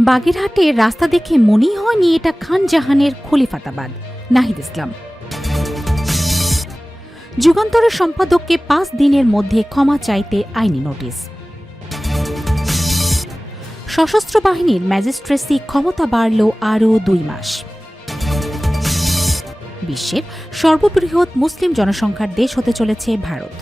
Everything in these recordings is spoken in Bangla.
বাগেরহাটে রাস্তা দেখে মনেই হয়নি এটা খান জাহানের খলিফাতাবাদ, নাহিদ ইসলাম। যুগান্তরের সম্পাদককে পাঁচ দিনের মধ্যে ক্ষমা চাইতে আইনি নোটিশ। সশস্ত্র বাহিনীর ম্যাজিস্ট্রেসি ক্ষমতা বাড়ল আরও দুই মাস। বিশ্বের সর্ববৃহৎ মুসলিম জনসংখ্যার দেশ হতে চলেছে ভারত।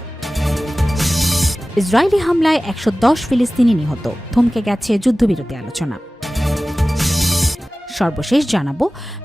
ইসরায়েলি হামলায় একশো দশ ফিলিস্তিনি নিহত। থমকে গেছে যুদ্ধবিরতি আলোচনা। সর্বশেষ জানাব,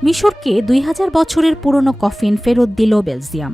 মিশরকে দুই হাজার বছরের পুরনো কফিন ফেরত দিল বেলজিয়াম।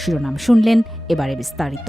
শিরোনাম শুনলেন এবারে বিস্তারিত।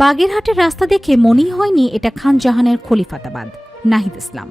বাগেরহাটের রাস্তা দেখে মনেই হয়নি এটা খান জাহানের খলিফাতাবাদ, নাহিদ ইসলাম।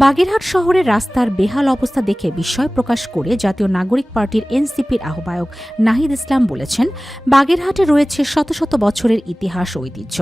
বাগেরহাট শহরের রাস্তার বেহাল অবস্থা দেখে বিস্ময় প্রকাশ করে জাতীয় নাগরিক পার্টির এনসিপির আহ্বায়ক নাহিদ ইসলাম বলেছেন, বাগেরহাটে রয়েছে শত শত বছরের ইতিহাস ঐতিহ্য।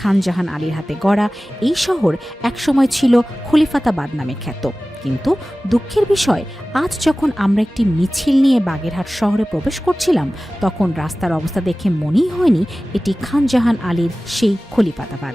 খানজাহান আলীর হাতে গড়া এই শহর একসময় ছিল খলিফাতাবাদ নামে খ্যাত। কিন্তু দুঃখের বিষয়, আজ যখন আমরা একটি মিছিল নিয়ে বাগেরহাট শহরে প্রবেশ করছিলাম, তখন রাস্তার অবস্থা দেখে মনেই হয়নি এটি খানজাহান আলীর সেই খলিফাতাবাদ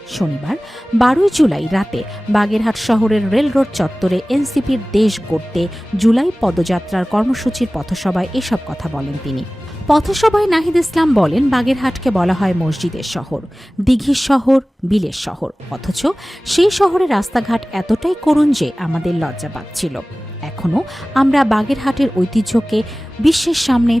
শনিবার, বারোই জুলাই রাতে বাগেরহাট শহরের রেল রোড চত্বরে এনসিপির দেশ গড়তে জুলাই পদযাত্রার কর্মসূচির পথসভায় এসব কথা বলেন তিনি। পথসভায় নাহিদ ইসলাম বলেন, বাগেরহাটকে বলা হয় মসজিদের শহর, দিঘির শহর, বিলের শহর। অথচ সেই শহরে রাস্তাঘাট এতটাই করুণ যে আমাদের লজ্জা পাচ্ছিল। এখনও আমরা বাগেরহাটের ঐতিহ্যকে বিশ্বের সামনে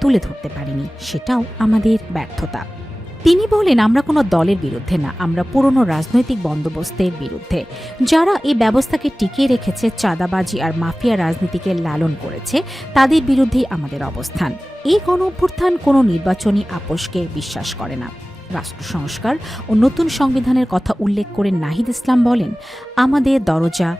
তুলে ধরতে পারিনি, সেটাও আমাদের ব্যর্থতা। তিনি বলেন, আমরা কোনো দলের বিরুদ্ধে না, আমরা পুরনো রাজনৈতিক বন্দোবস্তের বিরুদ্ধে। যারা এই ব্যবস্থাকে টিকিয়ে রেখেছে, চাঁদাবাজি আর মাফিয়া রাজনীতিকে লালন করেছে, তাদের বিরুদ্ধেই আমাদের অবস্থান। এই গণ অভ্যুত্থান কোনো নির্বাচনী আপোষকে বিশ্বাস করে না। রাষ্ট্র সংস্কার ও নতুন সংবিধানের কথা উল্লেখ করে নাহিদ ইসলাম বলেন, আমাদের দরজা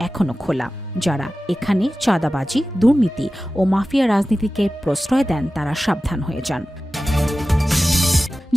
এখনও খোলা। যারা এখানে চাঁদাবাজি, দুর্নীতি ও মাফিয়া রাজনীতিকে প্রশ্রয় দেন, তারা সাবধান হয়ে যান।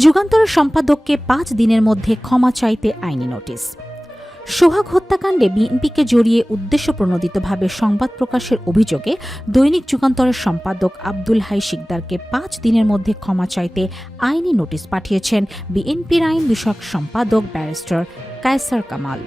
যুগান্তরের সম্পাদককে পাঁচ দিনের মধ্যে ক্ষমা চাইতে আইনি নোটিশ। সোহাগ হত্যাকাণ্ডে বিএনপিকে জড়িয়ে উদ্দেশ্য প্রণোদিতভাবে সংবাদ প্রকাশের অভিযোগে দৈনিক যুগান্তরের সম্পাদক আব্দুল হাই শিকদারকে পাঁচ দিনের মধ্যে ক্ষমা চাইতে আইনি নোটিশ পাঠিয়েছেন বিএনপির আইন বিষয়ক সম্পাদক ব্যারিস্টার কায়সার কামাল।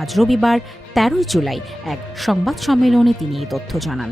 আজ রবিবার, তেরোই জুলাই, এক সংবাদ সম্মেলনে তিনি এই তথ্য জানান।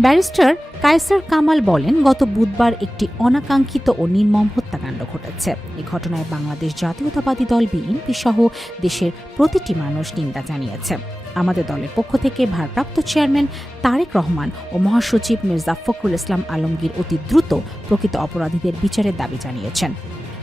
ব্যারিস্টার কায়সার কামাল বলেন, গত বুধবার একটি অনাকাঙ্ক্ষিত ও নির্মম হত্যাকাণ্ড ঘটেছে। এ ঘটনায় বাংলাদেশ জাতীয়তাবাদী দল বিএনপি সহ দেশের প্রতিটি মানুষ নিন্দা জানিয়েছে। আমাদের দলের পক্ষ থেকে ভারপ্রাপ্ত চেয়ারম্যান তারেক রহমান ও মহাসচিব মির্জা ফখরুল ইসলাম আলমগীর অতি দ্রুত প্রকৃত অপরাধীদের বিচারের দাবি জানিয়েছেন।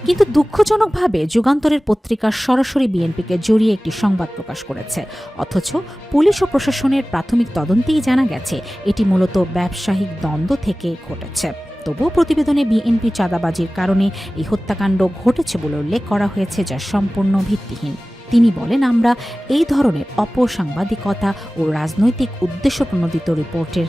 কিন্তু দুঃখজনকভাবে যুগান্তরের পত্রিকা সরাসরি বিএনপিকে জড়িয়ে একটি সংবাদ প্রকাশ করেছে। অথচ পুলিশ ও প্রশাসনের প্রাথমিক তদন্তেই জানা গেছে, এটি মূলত ব্যবসায়িক দ্বন্দ্ব থেকে ঘটেছে। তবুও প্রতিবেদনে বিএনপি চাঁদাবাজির কারণে এই হত্যাকাণ্ড ঘটেছে বলে উল্লেখ করা হয়েছে, যা সম্পূর্ণ ভিত্তিহীন। তিনি বলেন, আমরা এই ধরনের অপসাংবাদিকতা ও রাজনৈতিক উদ্দেশ্য প্রণোদিত রিপোর্টের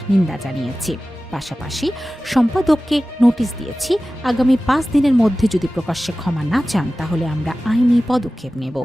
নিন্দা জানিয়েছি। পাশাপাশি সম্পাদককে নোটিশ দিয়েছি, আগামী পাঁচ দিনের মধ্যে যদি প্রকাশ্যে ক্ষমা না চান, তাহলে আমরা আইনি পদক্ষেপ নেব।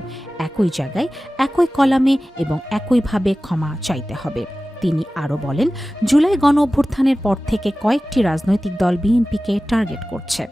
একই জায়গায়, একই কলামে এবং একইভাবে ক্ষমা চাইতে হবে। তিনি আরও বলেন, জুলাই গণ অভ্যুত্থানের পর থেকে কয়েকটি রাজনৈতিক দল বিএনপিকে টার্গেট করছে।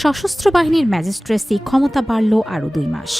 সশস্ত্র বাহিনীর ম্যাজিস্ট্রেসি ক্ষমতা বাড়ল আরও দুই মাস।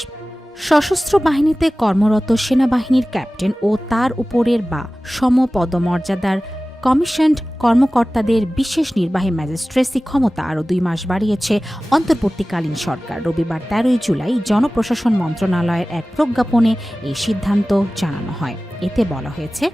সশস্ত্র বাহিনীতে কর্মরত সেনাবাহিনীর ক্যাপ্টেন ও তার উপরের বা সমপদমর্যাদার কমিশনড কর্মকর্তাদের বিশেষ নির্বাহী ম্যাজিস্ট্রেসি ক্ষমতা আরও দুই মাস বাড়িয়েছে অন্তর্বর্তীকালীন সরকার। রবিবার তেরোই জুলাই জনপ্রশাসন মন্ত্রণালয়ের এক প্রজ্ঞাপনে এই সিদ্ধান্ত জানানো হয়। এতে বলা হয়েছে,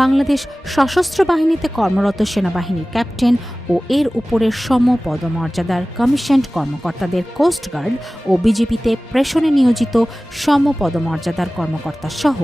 বাংলাদেশ সশস্ত্র বাহিনীতে কর্মরত সেনাবাহিনীর ক্যাপ্টেন ও এর উপরের সম পদমর্যাদার কমিশনড কর্মকর্তাদের কোস্টগার্ড ও বিজেপিতে প্রেষণে নিয়োজিত সম পদমর্যাদার কর্মকর্তা সহ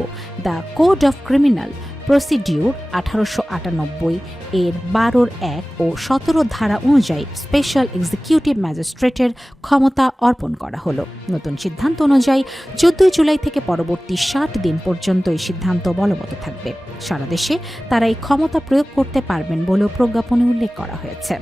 the code of criminal procedure আঠারোশো আটানব্বই এর বারোর এক ও সতেরো ধারা অনুযায়ী স্পেশাল এক্সিকিউটিভ ম্যাজিস্ট্রেটের ক্ষমতা অর্পণ করা হলো। নতুন সিদ্ধান্ত অনুযায়ী চোদ্দই জুলাই থেকে পরবর্তী ষাট দিন পর্যন্ত এই সিদ্ধান্ত বলবৎ থাকবে। সারা দেশে তারা এই ক্ষমতা প্রয়োগ করতে পারবেন বলেও প্রজ্ঞাপনে উল্লেখ করা হয়েছে।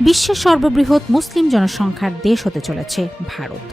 বিশ্বের সর্ববৃহৎ মুসলিম জনসংখ্যার দেশ হতে চলেছে ভারত।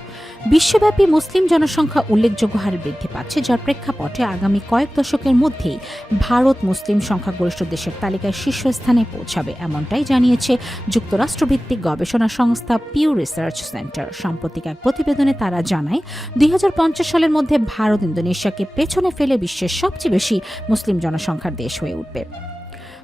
বিশ্বব্যাপী মুসলিম জনসংখ্যা উল্লেখযোগ্য হারে বৃদ্ধি পাচ্ছে, যার প্রেক্ষাপটে আগামী কয়েক দশকের মধ্যেই ভারত মুসলিম সংখ্যাগরিষ্ঠ দেশের তালিকায় শীর্ষস্থানে পৌঁছাবে, এমনটাই জানিয়েছে যুক্তরাষ্ট্রভিত্তিক গবেষণা সংস্থা পিউ রিসার্চ সেন্টার সাম্প্রতিক এক প্রতিবেদনে তারা জানায়, দুই হাজার পঞ্চাশ সালের মধ্যে ভারত ইন্দোনেশিয়াকে পেছনে ফেলে বিশ্বের সবচেয়ে বেশি মুসলিম জনসংখ্যার দেশ হয়ে উঠবে।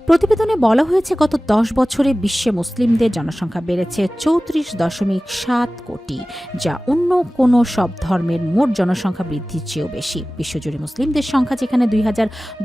প্রতিবেদনে বলা হয়েছে, গত দশ বছরে বিশ্বে মুসলিমদের জনসংখ্যা বেড়েছে চৌত্রিশ দশমিক সাত কোটি, যা অন্য কোনো সব ধর্মের মোট জনসংখ্যা বৃদ্ধির চেয়েও বেশি। বিশ্বজুড়ে মুসলিমদের সংখ্যা যেখানে দুই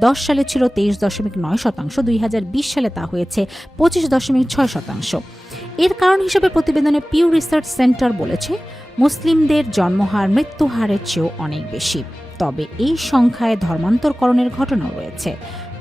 দশ সালে ছিল তেইশ দশমিক নয় শতাংশ, দুই হাজার বিশ সালে তা হয়েছে পঁচিশ দশমিক ছয় শতাংশ। এর কারণ হিসেবে প্রতিবেদনে পিউ রিসার্চ সেন্টার বলেছে, মুসলিমদের জন্মহার, মৃত্যুহারের চেয়েও অনেক বেশি। তবে এই সংখ্যায় ধর্মান্তরকরণের ঘটনাও রয়েছে।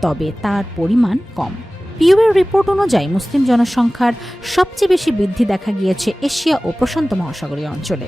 তবে তার পরিমাণ কম। পিউএর রিপোর্ট অনুযায়ী মুসলিম জনসংখ্যার সবচেয়ে বেশি বৃদ্ধি দেখা গিয়েছে এশিয়া ও প্রশান্ত মহাসাগরীয় অঞ্চলে।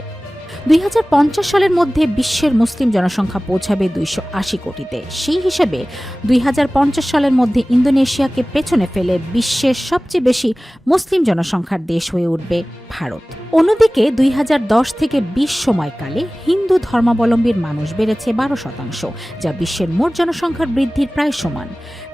দুই হাজার পঞ্চাশ সালের মধ্যে বিশ্বের মুসলিম জনসংখ্যা পৌঁছাবে দুইশো আশি কোটিতে। সেই হিসেবে দুই হাজার পঞ্চাশ সালের মধ্যে ইন্দোনেশিয়াকে পেছনে ফেলে বিশ্বের সবচেয়ে বেশি মুসলিম জনসংখ্যার দেশ হয়ে উঠবে ভারত। অন্যদিকে দুই হাজার দশ থেকে বিশ সময়কালে হিন্দু ধর্মাবলম্বীর মানুষ বেড়েছে বারো শতাংশ, যা বিশ্বের মোট জনসংখ্যার বৃদ্ধির প্রায় সমান।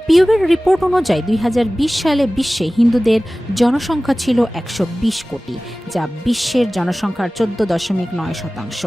পিউবের রিপোর্ট অনুযায়ী দুই হাজার বিশ সালে বিশ্বে হিন্দুদের জনসংখ্যা ছিল একশো বিশ কোটি, যা বিশ্বের জনসংখ্যার চোদ্দ দশমিক নয় শতাংশ।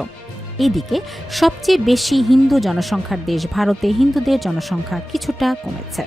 এদিকে, সবচেয়ে বেশি হিন্দু জনসংখ্যার দেশ ভারতে হিন্দুদের জনসংখ্যা কিছুটা কমেছে।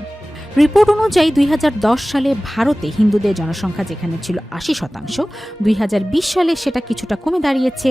রিপোর্ট অনুযায়ী দুই হাজার দশ সালে ভারতে হিন্দুদের জনসংখ্যা যেখানে ছিল আশি শতাংশ, দুই হাজার বিশ সালে সেটা কিছুটা কমে দাঁড়িয়েছে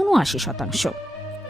উনআশি শতাংশ।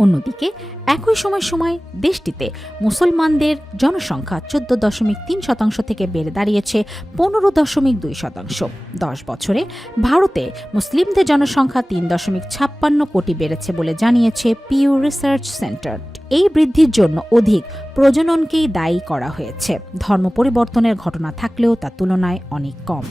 অন্যদিকে, একই সময় সময় দেশটিতে মুসলমানদের জনসংখ্যা চোদ্দ দশমিক তিন শতাংশ থেকে বেড়ে দাঁড়িয়েছে পনেরো দশমিক দুই শতাংশ। দশ বছরে ভারতে মুসলিমদের জনসংখ্যা তিন দশমিক ছাপ্পান্ন কোটি বেড়েছে বলে জানিয়েছে পিউ রিসার্চ সেন্টার। এই বৃদ্ধির জন্য অধিক প্রজননকেই দায়ী করা হয়েছে। ধর্ম পরিবর্তনের ঘটনা থাকলেও তা তুলনায় অনেক কম।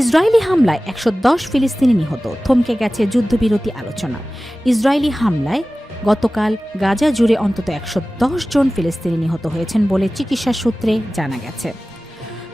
ইসরায়েলি হামলায় একশো দশ ফিলিস্তিনি নিহত। থমকে গেছে যুদ্ধবিরতি আলোচনা। ইসরায়েলি হামলায় গতকাল গাজা জুড়ে অন্তত একশো দশ জন ফিলিস্তিনি নিহত হয়েছেন বলে চিকিৎসা সূত্রে জানা গেছে।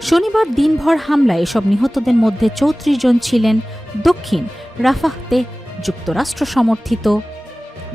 শনিবার দিনভর হামলায় এসব নিহতদের মধ্যে চৌত্রিশ জন ছিলেন দক্ষিণ রাফাহতে যুক্তরাষ্ট্র সমর্থিত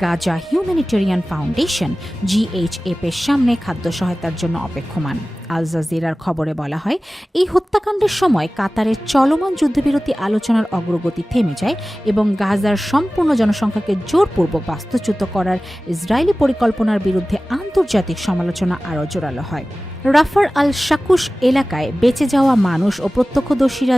গাজা হিউম্যানিটেরিয়ান ফাউন্ডেশন জিএইচএফ এর সামনে খাদ্য সহায়তার জন্য অপেক্ষমান। আল জাজিরার খবরে বলা হয়, এই হত্যাকাণ্ডের সময় কাতারের চলমান যুদ্ধবিরতি আলোচনার অগ্রগতি থেমে যায় এবং গাজার সম্পূর্ণ জনসংখ্যাকে জোরপূর্বক বাস্তুচ্যুত করার ইসরায়েলি পরিকল্পনার বিরুদ্ধে আন্তর্জাতিক সমালোচনা আরও জোরালো হয়। রাফার আল শাকুশ এলাকায় বেঁচে যাওয়া মানুষ ও প্রত্যক্ষদর্শীরা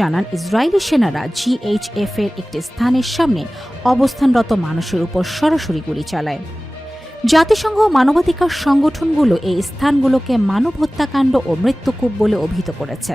জানান, ইসরায়েলি সেনারা জিএইচএফ এর একটি স্থানের সামনে অবস্থানরত মানুষের উপর সরাসরি গুলি চালায়। জাতিসংঘ মানবাধিকার সংগঠনগুলো এই স্থানগুলোকে মানব হত্যাকাণ্ড ও মৃত্যুকূপ বলে অভিহিত করেছে।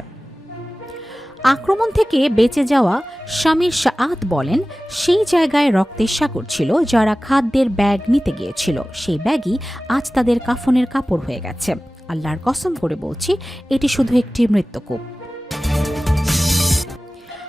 আক্রমণ থেকে বেঁচে যাওয়া স্বামীর শাহাত বলেন, সেই জায়গায় রক্তের সাগর ছিল, যারা খাদ্যের ব্যাগ নিতে গিয়েছিল। সেই ব্যাগই আজ তাদের কাফনের কাপড় হয়ে গেছে। আল্লাহর কসম করে বলছি, এটি শুধু একটি মৃত্যুকূপ।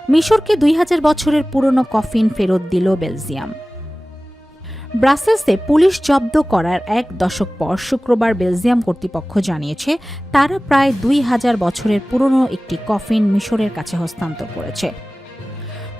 মিশরকে দুই হাজার বছরের পুরনো কফিন ফেরত দিল বেলজিয়াম। ব্রাসেলসে পুলিশ জব্দ করার এক দশক পর শুক্রবার বেলজিয়াম কর্তৃপক্ষ জানিয়েছে, তারা প্রায় দুই হাজার বছরের পুরনো একটি কফিন মিশরের কাছে হস্তান্তর করেছে।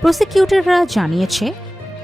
প্রসিকিউটররা জানিয়েছে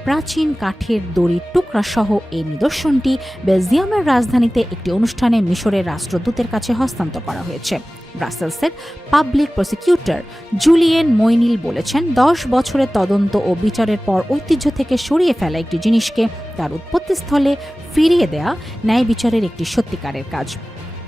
প্রাচীন কাঠের দড়ির টুকরা সহ এই নিদর্শনটি বেলজিয়ামের রাজধানীতে একটি অনুষ্ঠানে মিশরের রাষ্ট্রদূতের কাছে হস্তান্তর করা হয়েছে। ব্রাসেলসের পাবলিক প্রসিকিউটর জুলিয়েন মইনিল বলেছেন, দশ বছরের তদন্ত ও বিচারের পর ঐতিহ্য থেকে সরিয়ে ফেলা একটি জিনিসকে তার উৎপত্তিস্থলে ফিরিয়ে দেয়া ন্যায় বিচারের একটি সত্যিকারের কাজ।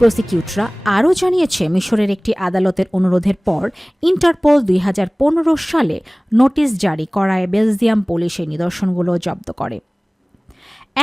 প্রসিকিউটররা আরও জানিয়েছে, মিশরের একটি আদালতের অনুরোধের পর ইন্টারপোল দুই হাজার পনেরো সালে নোটিশ জারি করায় বেলজিয়াম পুলিশ এই নিদর্শনগুলো জব্দ করে।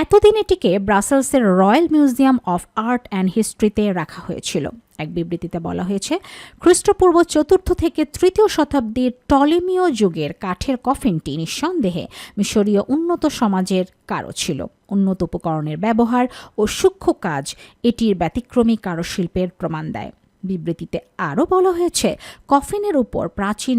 এতদিন এটিকে ব্রাসেলসের royal museum of art and হিস্ট্রিতে রাখা হয়েছিল। এক বিবৃতিতে বলা হয়েছে, খ্রিস্টপূর্ব চতুর্থ থেকে তৃতীয় শতাব্দীর টলেমীয় যুগের কাঠের কফিনটি নিঃসন্দেহে মিশরীয় উন্নত সমাজের কারও ছিল। উন্নত উপকরণের ব্যবহার ও সূক্ষ্ম কাজ এটির ব্যতিক্রমী কারুশিল্পের প্রমাণ দেয়। বিবৃতিতে আরও বলা হয়েছে, কফিনের উপর প্রাচীন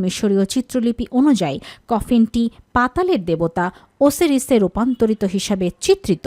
মিশরীয় চিত্রলিপি অনুযায়ী কফিনটি পাতালের দেবতা ওসেরিসে রূপান্তরিত হিসাবে চিত্রিত,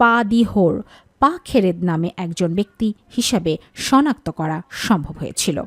পা দি হোর পা খেরেদ নামে একজন ব্যক্তি হিসাবে শনাক্ত করা সম্ভব হয়েছিল।